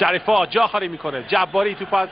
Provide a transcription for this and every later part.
شریفا جا خالی می‌کنه. جباری توپ از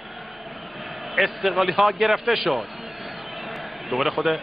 استقلالی ها گرفته شد. دوباره خود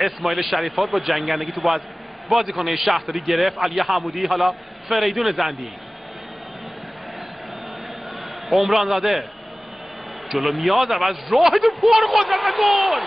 اسماعیل شریفات با جنگندگی تو باز بازیکن شهرداری گرفت. علی حمودی حالا فریدون زندی. عمران زاده. جلو نیاز از راه تو پر قدرت گل.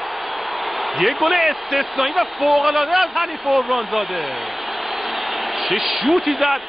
یک گل استثنایی و فوق العاده از حنیف عمران زاده. چه شوتی زد.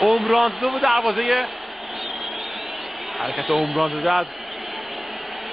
عمران زاده و دروازه حرکت عمران زاده از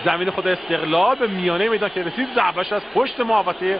زمین خود استقلال به میانه میدان که رسید. ضربش از پشت محوطه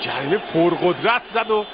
جریمه پرقدرت زد و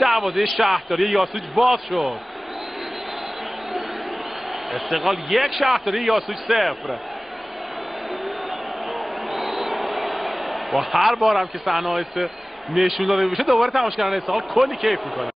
دروازه شهرداری یاسوج باز شد. استقلال یک شهرداری یاسوج صفر. با هر بارم که صحنه نشون داده بشه دوباره تماشاگران استقلال کلی کیف می‌کنه